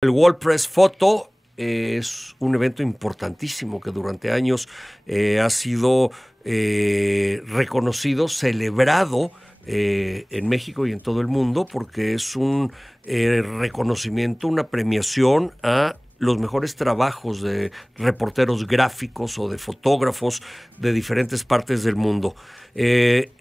El World Press Photo es un evento importantísimo que durante años eh, ha sido eh, reconocido, celebrado eh, en México y en todo el mundo, porque es un reconocimiento, una premiación a los mejores trabajos de reporteros gráficos o de fotógrafos de diferentes partes del mundo. Eh,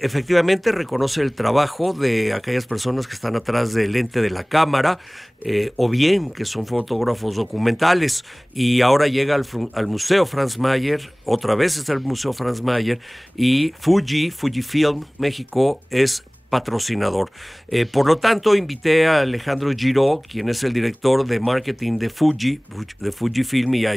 efectivamente reconoce el trabajo de aquellas personas que están atrás del lente de la cámara eh, o bien que son fotógrafos documentales y ahora llega al, Museo Franz Mayer, otra vez está el Museo Franz Mayer y Fuji, Fujifilm México es patrocinador. Eh, por lo tanto, invité a Alejandro Giro, quien es el director de marketing de Fuji, de Fujifilm, y a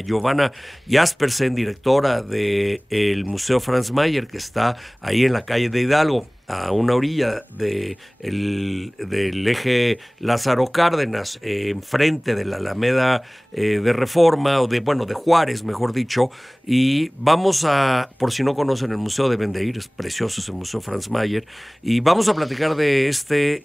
Giovanna Jaspersen, directora del Museo Franz Mayer, que está ahí en la calle de Hidalgo a una orilla de del eje Lázaro Cárdenas, eh, enfrente de la Alameda eh, de Reforma, o de, bueno, de Juárez, mejor dicho, y vamos a, por si no conocen el Museo de Bendeir, es precioso ese Museo Franz Mayer, y vamos a platicar de este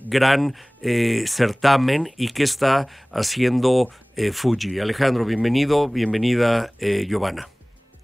gran eh, certamen y qué está haciendo Fuji. Alejandro, bienvenido, bienvenida Giovanna.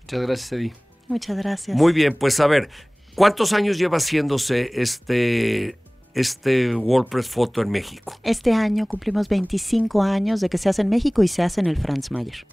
Muchas gracias, Eddie. Muchas gracias. Muy bien, pues a ver, ¿Cuántos años lleva haciéndose este, este WordPress Photo en México? Este año cumplimos 25 años de que se hace en México y se hace en el Franz Mayer.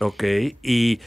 Ok, y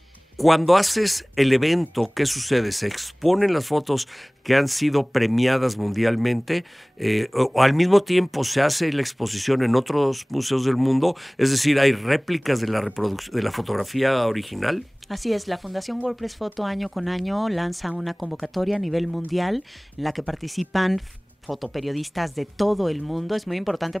cuando haces el evento, ¿qué sucede? ¿Se exponen las fotos que han sido premiadas mundialmente? Eh, o, al mismo tiempo se hace la exposición en otros museos del mundo? Es decir, ¿hay réplicas de la, de la fotografía original? Así es, la Fundación WordPress Foto año con año lanza una convocatoria a nivel mundial en la que participan fotoperiodistas de todo el mundo. Es muy importante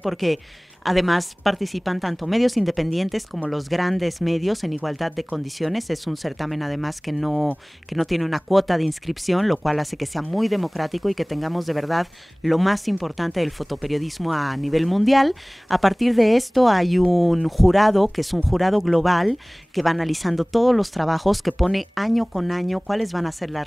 porque además participan tanto medios independientes como los grandes medios en igualdad de condiciones. Es un certamen además que no, que no tiene una cuota de inscripción, lo cual hace que sea muy democrático y que tengamos de verdad lo más importante del fotoperiodismo a nivel mundial. A partir de esto hay un jurado, que es un jurado global, que va analizando todos los trabajos, que pone año con año cuáles van a ser las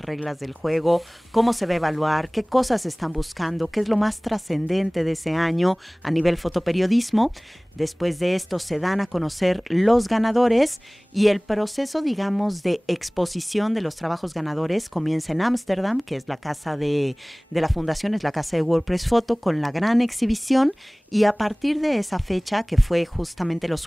reglas del juego, cómo se va a evaluar, qué cosas están buscando, qué es lo más trascendente de ese año a nivel fotoperiodismo. Después de esto se dan a conocer los ganadores y el proceso, digamos, de exposición de los trabajos ganadores comienza en Ámsterdam, que es la casa de, de, la fundación, es la casa de WordPress Photo, con la gran exhibición. Y a partir de esa fecha, que fue justamente los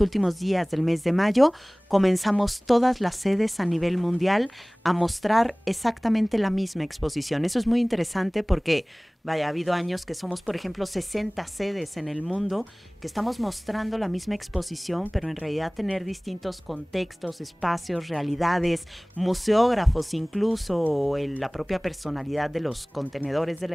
últimos días del mes de mayo, comenzamos todas las sedes a nivel mundial a mostrar exactamente la misma exposición. Eso es muy interesante porque Vaya, ha habido años que somos, por ejemplo, 60 sedes en el mundo, que estamos mostrando la misma exposición, pero en realidad tener distintos contextos, espacios, realidades, museógrafos incluso, la propia personalidad de los contenedores de la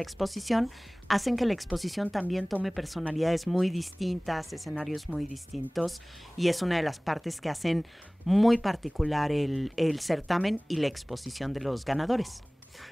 exposición, hacen que la exposición también tome personalidades muy distintas, escenarios muy distintos, y es una de las partes que hacen muy particular el certamen y la exposición de los ganadores.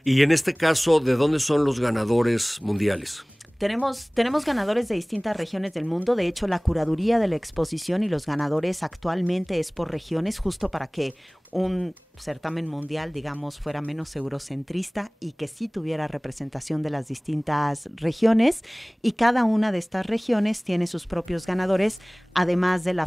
Y en este caso, ¿de dónde son los ganadores mundiales? Tenemos, tenemos ganadores de distintas regiones del mundo. De hecho, la curaduría de la exposición y los ganadores actualmente es por regiones, justo para que un certamen mundial, digamos, fuera menos eurocentrista y que sí tuviera representación de las distintas regiones. Y cada una de estas regiones tiene sus propios ganadores, además de la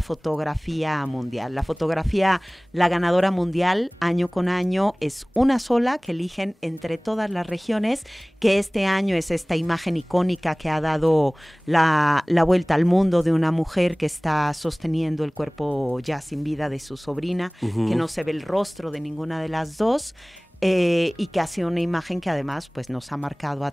fotografía mundial. La fotografía, la ganadora mundial, año con año, es una sola que eligen entre todas las regiones, que este año es esta imagen icónica que ha dado la, la vuelta al mundo de una mujer que está sosteniendo el cuerpo ya sin vida de su sobrina, que no se ve el rostro de ninguna de las dos. Eh, y que ha sido una imagen que además pues nos ha marcado a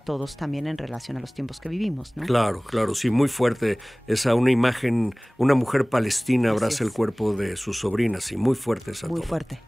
todos también en relación a los tiempos que vivimos, ¿no? Claro, claro, sí, muy fuerte esa una imagen, una mujer palestina abraza el cuerpo de su sobrina, sí, muy fuerte esa Muy fuerte.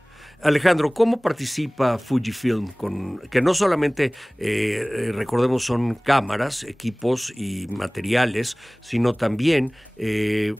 Alejandro, ¿cómo participa Fujifilm? Con, que no solamente, eh, eh, recordemos, son cámaras, equipos y materiales, sino también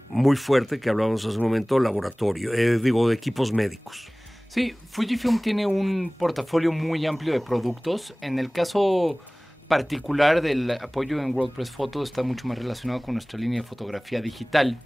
muy fuerte, que hablábamos hace un momento, laboratorio, digo, de equipos médicos. Sí, Fujifilm tiene un portafolio muy amplio de productos. En el caso particular del apoyo en WordPress Photo está mucho más relacionado con nuestra línea de fotografía digital,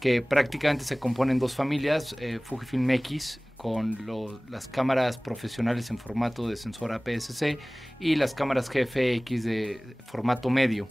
que prácticamente se compone en dos familias, eh, Fujifilm X con las cámaras profesionales en formato de sensor APS-C y las cámaras GFX de formato medio.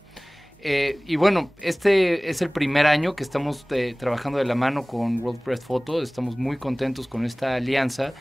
Eh, y bueno, este es el primer año que estamos eh, trabajando de la mano con WordPress Photo. Estamos muy contentos con esta alianza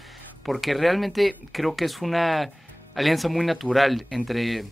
porque realmente creo que es una alianza muy natural entre,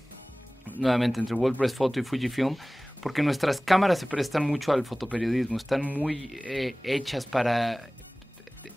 nuevamente, entre WordPress Photo y Fujifilm porque nuestras cámaras se prestan mucho al fotoperiodismo, están muy eh, hechas para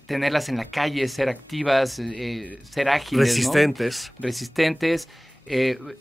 tenerlas en la calle, ser activas, ser ágiles. Resistentes. Resistentes.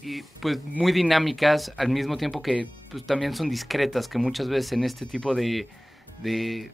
Y pues muy dinámicas al mismo tiempo que pues, también son discretas, que muchas veces en este tipo de, de,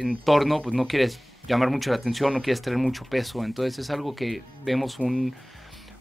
entorno, pues no quieres llamar mucho la atención, no quieres tener mucho peso. Entonces es algo que vemos un,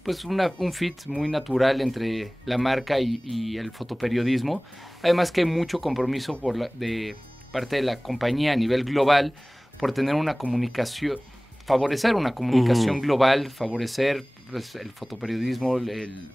pues un fit muy natural entre la marca y, el fotoperiodismo. Además que hay mucho compromiso por la, de parte de la compañía a nivel global por tener una comunicación, favorecer una comunicación global, favorecer pues, el fotoperiodismo, el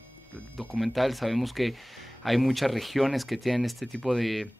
documental. Sabemos que hay muchas regiones que tienen este tipo de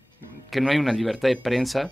que no hay una libertad de prensa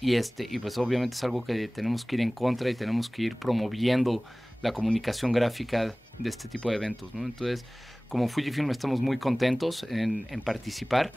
y este y pues obviamente es algo que tenemos que ir en contra y tenemos que ir promoviendo la comunicación gráfica de este tipo de eventos, ¿no? Entonces, como Fujifilm estamos muy contentos en, participar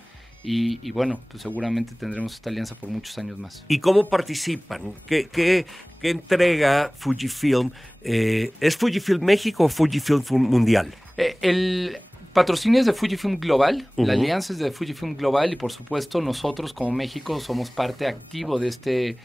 y, bueno, pues seguramente tendremos esta alianza por muchos años más. ¿Y cómo participan? ¿Qué, qué, qué entrega Fujifilm? Eh, ¿Es Fujifilm México o Fujifilm Mundial? Eh, el, Patrocinios de Fujifilm Global, la alianza es de Fujifilm Global y por supuesto nosotros como México somos parte activo de este,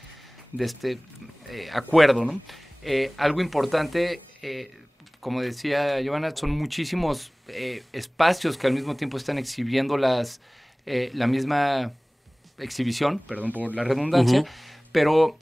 de este eh, acuerdo. ¿no? Algo importante, como decía Giovanna, son muchísimos espacios que al mismo tiempo están exhibiendo las, la misma exhibición, perdón por la redundancia, pero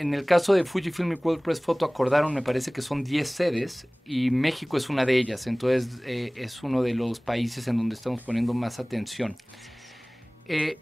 en el caso de Fujifilm y WordPress Photo acordaron, me parece que son 10 sedes y México es una de ellas. Entonces eh, es uno de los países en donde estamos poniendo más atención. Eh,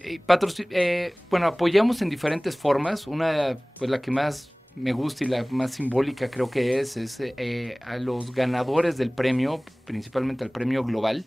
eh, bueno, apoyamos en diferentes formas. Una, pues la que más me gusta y la más simbólica creo que es, es a los ganadores del premio, principalmente al premio global.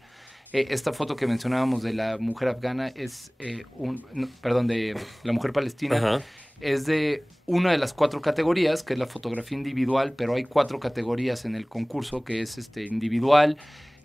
Esta foto que mencionábamos de la mujer afgana es un, perdón, de la mujer palestina. Ajá es de una de las cuatro categorías, que es la fotografía individual, pero hay cuatro categorías en el concurso, que es este individual,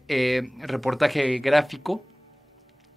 eh, reportaje gráfico,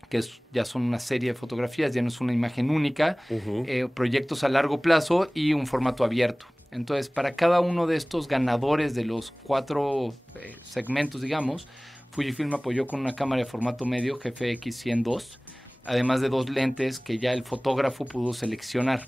que es, ya son una serie de fotografías, ya no es una imagen única, eh, proyectos a largo plazo y un formato abierto. Entonces, para cada uno de estos ganadores de los cuatro eh, segmentos, digamos, Fujifilm apoyó con una cámara de formato medio GFX 102, además de dos lentes que ya el fotógrafo pudo seleccionar.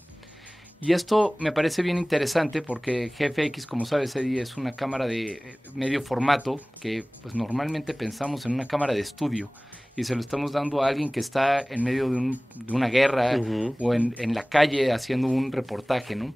Y esto me parece bien interesante porque GFX, como sabes, Eddie, es una cámara de eh, medio formato que pues normalmente pensamos en una cámara de estudio y se lo estamos dando a alguien que está en medio de, una guerra o en, la calle haciendo un reportaje, ¿no?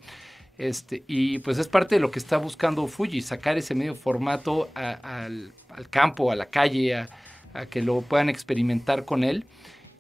Este, y pues es parte de lo que está buscando Fuji, sacar ese medio formato al, campo, a la calle, a, que lo puedan experimentar con él.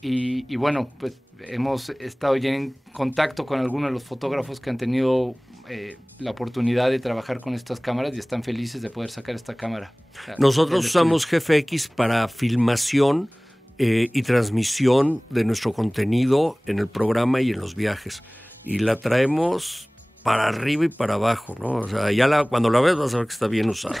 y bueno, pues hemos estado ya en contacto con algunos de los fotógrafos que han tenido eh, la oportunidad de trabajar con estas cámaras y están felices de poder sacar esta cámara. Nosotros usamos GFX para filmación eh, y transmisión de nuestro contenido en el programa y en los viajes. Y la traemos para arriba y para abajo, ¿no? O sea, ya la, cuando la ves vas a ver que está bien usada,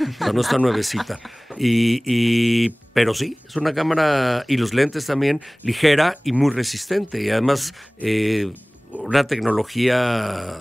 o sea, no está nuevecita. Y, pero sí, es una cámara y los lentes también ligera y muy resistente y además eh, una tecnología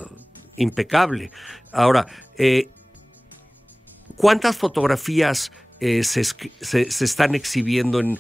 impecable. Ahora, eh, ¿cuántas fotografías eh, se, están exhibiendo en,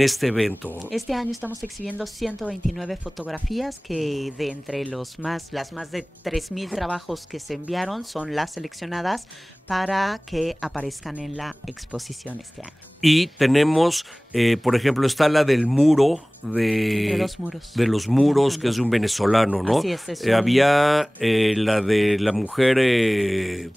este evento? Este año estamos exhibiendo 129 fotografías que de entre los más, las más de 3.000 trabajos que se enviaron son las seleccionadas para que aparezcan en la exposición este año. Y tenemos, eh, por ejemplo, está la del muro de, de los muros, de los muros que es de un venezolano, ¿no? Así es, eh, había eh, la de la mujer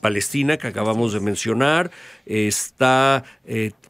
palestina que acabamos de mencionar. Está,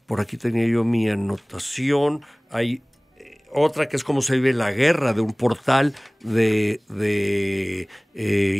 por aquí tenía yo mi anotación. Hay otra que es como se vive la guerra, de un portal de,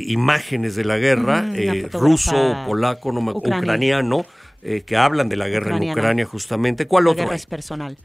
imágenes de la guerra, ruso, polaco, no ucraniano eh, que hablan de la guerra en Ucrania justamente. ¿Cuál la otro? guerra es personal.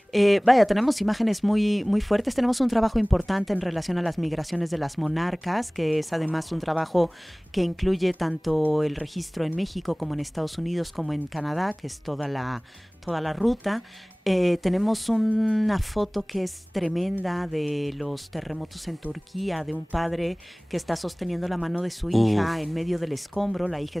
Eh, vaya, tenemos imágenes muy, muy fuertes. Tenemos un trabajo importante en relación a las migraciones de las monarcas, que es además un trabajo que incluye tanto el registro en México como en Estados Unidos como en Canadá, que es toda la, toda la ruta. Eh, tenemos una foto que es tremenda de los terremotos en Turquía, de un padre que está sosteniendo la mano de su hija en medio del escombro. La hija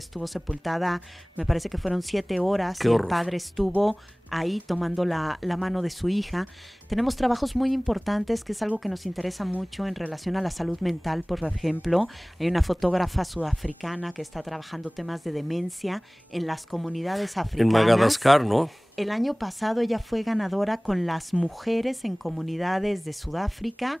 estuvo sepultada, me parece que fueron siete horas. y el padre estuvo ahí tomando la, la, mano de su hija. Tenemos trabajos muy importantes, que es algo que nos interesa mucho en relación a la salud mental, por ejemplo. Hay una fotógrafa sudafricana que está trabajando temas de demencia en las comunidades africanas. En Madagascar, ¿no? El año pasado ella fue ganadora con las mujeres en comunidades de Sudáfrica.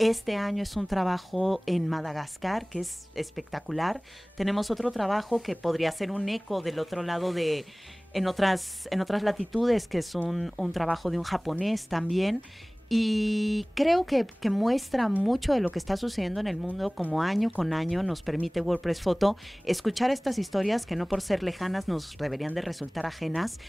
Este año es un trabajo en Madagascar que es espectacular. Tenemos otro trabajo que podría ser un eco del otro lado de, en otras, en otras latitudes, que es un, un trabajo de un japonés también. Y creo que, que, muestra mucho de lo que está sucediendo en el mundo, como año con año nos permite WordPress Photo escuchar estas historias que no por ser lejanas nos deberían de resultar ajenas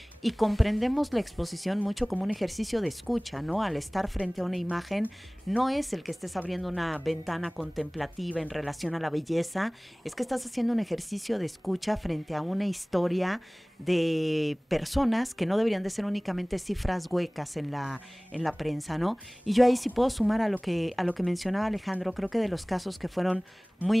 y comprendemos la exposición mucho como un ejercicio de escucha, ¿no? Al estar frente a una imagen, no es el que estés abriendo una ventana contemplativa en relación a la belleza, es que estás haciendo un ejercicio de escucha frente a una historia de personas que no deberían de ser únicamente cifras huecas en la, en la prensa, ¿no? Y yo ahí sí puedo sumar a lo que, a lo que mencionaba Alejandro, creo que de los casos que fueron muy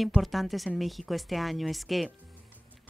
importantes en México este año es que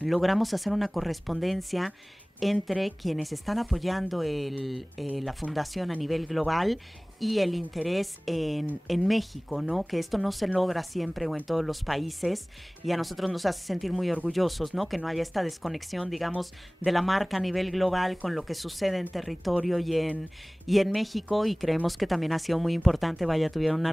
logramos hacer una correspondencia entre quienes están apoyando el, eh, la fundación a nivel global y el interés en, en, México, ¿no? Que esto no se logra siempre o en todos los países y a nosotros nos hace sentir muy orgullosos, ¿no? Que no haya esta desconexión, digamos, de la marca a nivel global con lo que sucede en territorio y en, y en México y creemos que también ha sido muy importante, vaya, tuvieron una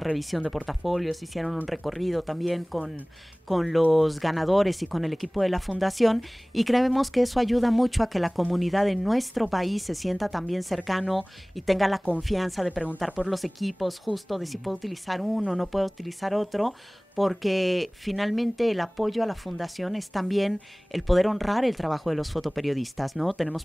revisión de portafolios, hicieron un recorrido también con, con los ganadores y con el equipo de la fundación y creemos que eso ayuda mucho a que la comunidad de nuestro país se sienta también cercano y tenga la confianza de preguntar por los equipos justo de si puedo utilizar uno, no puedo utilizar otro, porque finalmente el apoyo a la fundación es también el poder honrar el trabajo de los fotoperiodistas, ¿no? Tenemos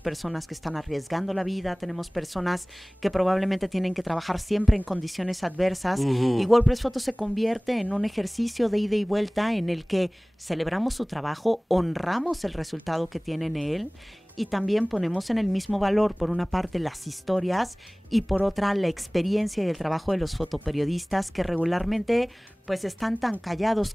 personas que están arriesgando la vida, tenemos personas que probablemente tienen que trabajar siempre en condiciones adversas y WordPress Photo se convierte en un ejercicio de ida y vuelta en el que celebramos su trabajo, honramos el resultado que tienen él y también ponemos en el mismo valor, por una parte, las historias y por otra, la experiencia y el trabajo de los fotoperiodistas que regularmente pues están tan callados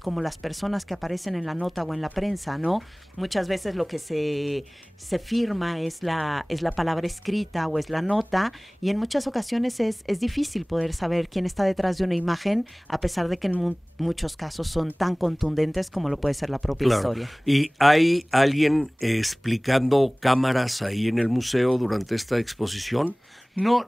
como las personas que aparecen en la nota o en la prensa, ¿no? Muchas veces lo que se, se firma es la, es la palabra escrita o es la nota y en muchas ocasiones es, es difícil poder saber quién está detrás de una imagen a pesar de que en muchos casos son tan contundentes como lo puede ser la propia historia. ¿Y hay alguien explicando cámaras ahí en el museo durante esta exposición? No,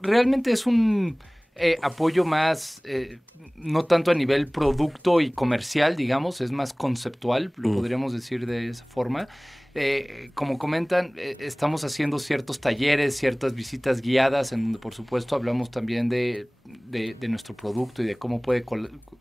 realmente es un eh, apoyo más, eh, no tanto a nivel producto y comercial, digamos, es más conceptual, lo mm. podríamos decir de esa forma. Eh, como comentan, estamos haciendo ciertos talleres, ciertas visitas guiadas, en donde por supuesto hablamos también de, de, nuestro producto y de cómo puede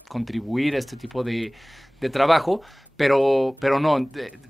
contribuir a este tipo de, de trabajo, pero, pero no,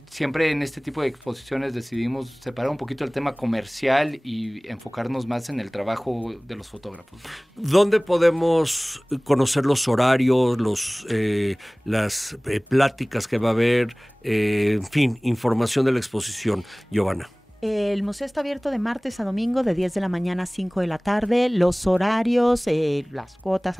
siempre en este tipo de exposiciones decidimos separar un poquito el tema comercial y enfocarnos más en el trabajo de los fotógrafos. ¿Dónde podemos conocer los horarios, los, eh, las eh, pláticas que va a haber, eh, en fin, información de la exposición, Giovanna? El museo está abierto de martes a domingo de 10 de la mañana a 5 de la tarde. Los horarios, las cuotas,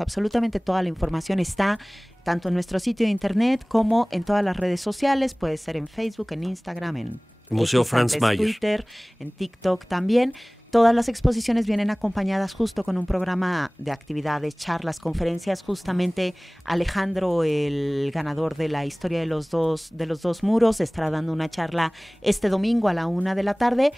absolutamente toda la información está tanto en nuestro sitio de internet como en todas las redes sociales, puede ser en Facebook, en Instagram, en Museo Franz Mayer. Twitter, en TikTok también. Todas las exposiciones vienen acompañadas justo con un programa de actividades, charlas, conferencias. Justamente Alejandro, el ganador de la historia de los dos, de los dos muros, estará dando una charla este domingo a la una de la tarde.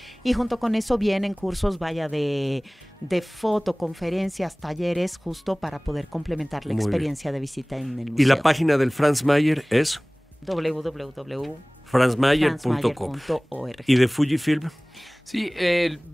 Y junto con eso vienen cursos, vaya, de, de conferencias, talleres, justo para poder complementar la experiencia de visita en el museo. ¿Y la página del Franz Mayer es? www.franzmayer.com. ¿Y de Fujifilm? Sí,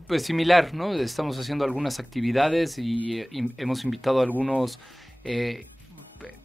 pues similar, ¿no? Estamos haciendo algunas actividades y, eh, hemos invitado a algunos eh,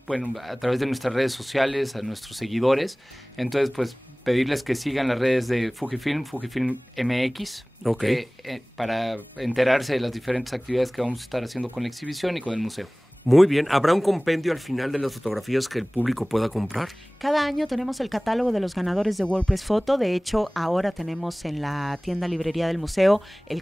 bueno, a través de nuestras redes sociales, a nuestros seguidores. Entonces, pues pedirles que sigan las redes de Fujifilm, Fujifilm MX, eh, eh, para enterarse de las diferentes actividades que vamos a estar haciendo con la exhibición y con el museo. Muy bien. ¿Habrá un compendio al final de las fotografías que el público pueda comprar? Cada año tenemos el catálogo de los ganadores de WordPress Photo. De hecho, ahora tenemos en la tienda librería del museo el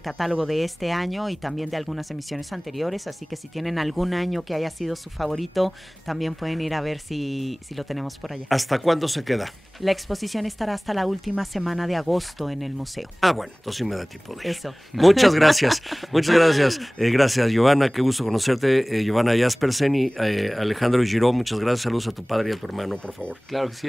catálogo de este año y también de algunas emisiones anteriores. Así que si tienen algún año que haya sido su favorito, también pueden ir a ver si, si lo tenemos por allá. ¿Hasta cuándo se queda? La exposición estará hasta la última semana de agosto en el museo. Ah, bueno, entonces sí me da tiempo de ir. Eso. Muchas gracias. Muchas gracias. Eh, gracias, Giovanna. Qué gusto conocerte. Eh, Giovanna Jaspersen y eh, Alejandro Giró. Muchas gracias. Saludos a tu padre y a tu hermano, por favor. Claro que sí,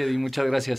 Eddie, muchas gracias.